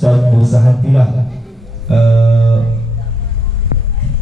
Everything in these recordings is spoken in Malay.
Ustaz berusaha hatilah uh,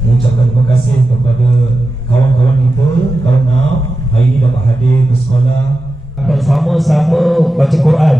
mengucapkan terima kasih kepada kawan-kawan kita kerana hari ini dapat hadir ke sekolah. Sama-sama baca Quran.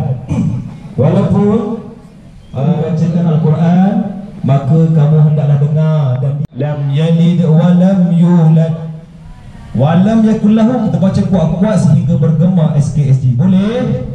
Walaupun uh, bacakan Al-Quran maka kamu hendaklah dengar dan lam yalid wa lam yulad. Walam yakullahu. Kita baca kuat-kuat sehingga bergema SKSG. Boleh?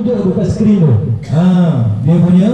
Okey, kemudian duduk dekat skrin tu. Ha, dia punya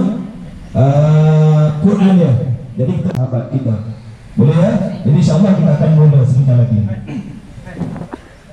uh, Quran dia. Jadi kita sahabat kita. Boleh ya? Jadi insya-Allah kita akan mula sebentar lagi.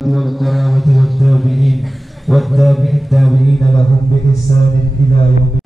والقرابة والتابعين والتابع التابعين لهم بإحسان إلى يوم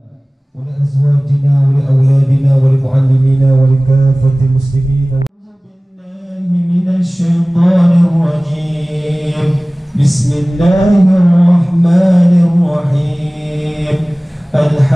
ولأزواجنا ولأولادنا ولمعلمينا ولكافة المسلمين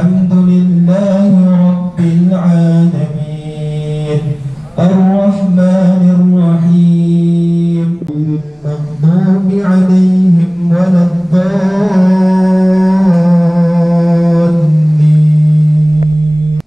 الحمد لله رب العالمين. الرحمن الرحيم. المغضوب عليهم ولا الضالين.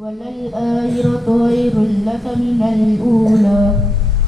وللآخرة خير لك من الأولى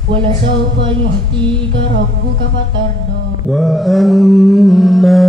ولسوف يعطيك ربك فترضى. وأما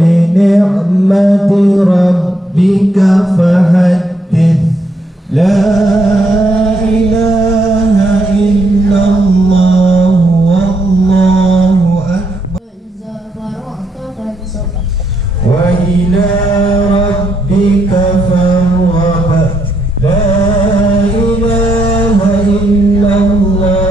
بنعمة ربك فحدث. لا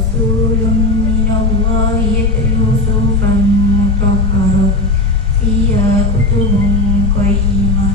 رسول من الله يتلو صحفا مطهرة فيها كتب قيمة.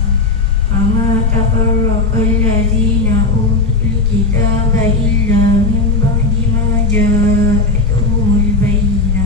وما تفرق الذين أوتوا الكتاب إلا من بعد ما جاءتهم البينة.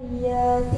السيئات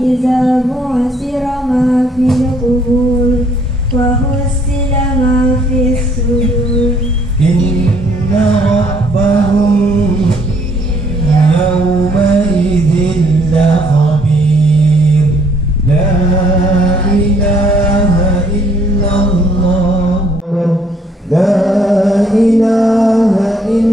إذا بعثر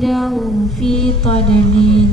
كيدهم في تضليل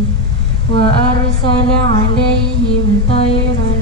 وأرسل عليهم طيرا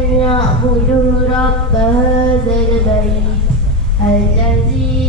فليعبدوا رب هذا البيت الذي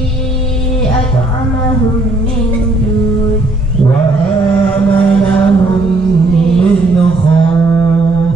أطعمهم من جوع وآمنهم من خوف.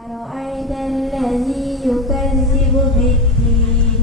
أرأيت الذي يكذب بالدين؟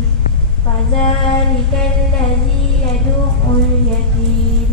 فذلك الذي يدعو اليتيم.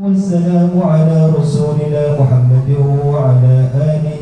والسلام على رسولنا محمد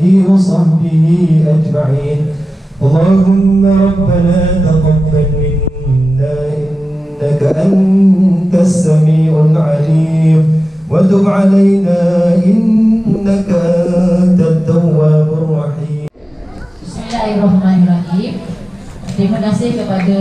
وعلى آله وصحبه أجمعين اللهم ربنا تقبل منا إنك أنت السميع العليم وتب علينا إنك أنت التواب الرحيم Bismillahirrahmanirrahim. Terima kasih kepada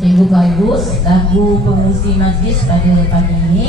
Cikgu Bagus lagu pengurusi majlis pada pagi ini.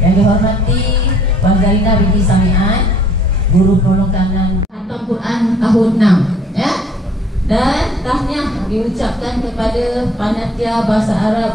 Yang dihormati Puan Zainah binti Samian, guru penolong kanan Khatam Quran tahun 6, ya. Dan tahniah diucapkan kepada Panitia Bahasa Arab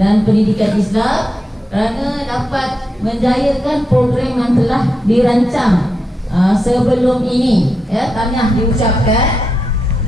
dan Pendidikan Islam kerana dapat menjayakan program yang telah dirancang uh, sebelum ini. Ya, tahniah diucapkan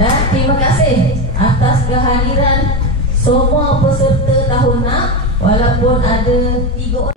dan terima kasih atas kehadiran semua peserta tahun 6 walaupun ada tiga orang.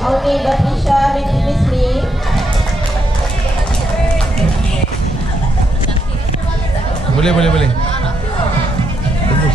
Auni Batisha binti Bismi Boleh, boleh, boleh. Bagus.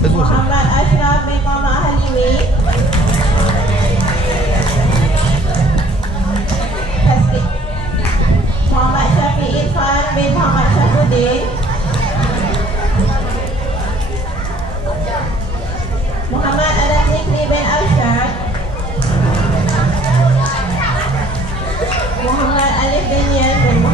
Bagus. Muhammad Ashraf bin Mama Halimi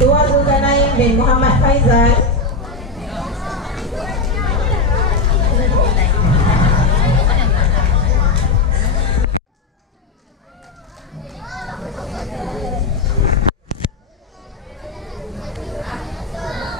Tuan Zulkarnain bin Muhammad Faizal.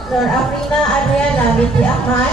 Nur Afrina Adriana binti Ahmad.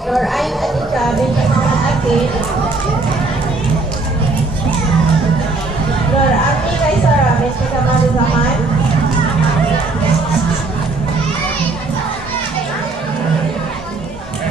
Nur Ain Atika binti Muhammad Akid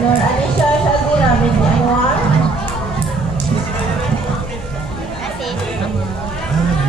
Nur Anisha Shazira binti Anwar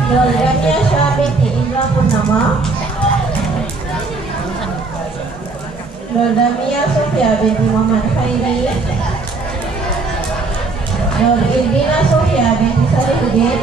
Nur Dania Shah binti Indra Purnama Nur Damia Sofia binti Muhammad Khairi. Nur Irdina Sofia binti Salihuddin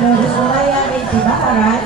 Nur Suraya binti Baharan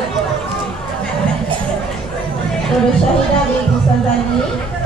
Nur Syahida binti Sazani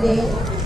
Nur Syahanin binti Hishamuddin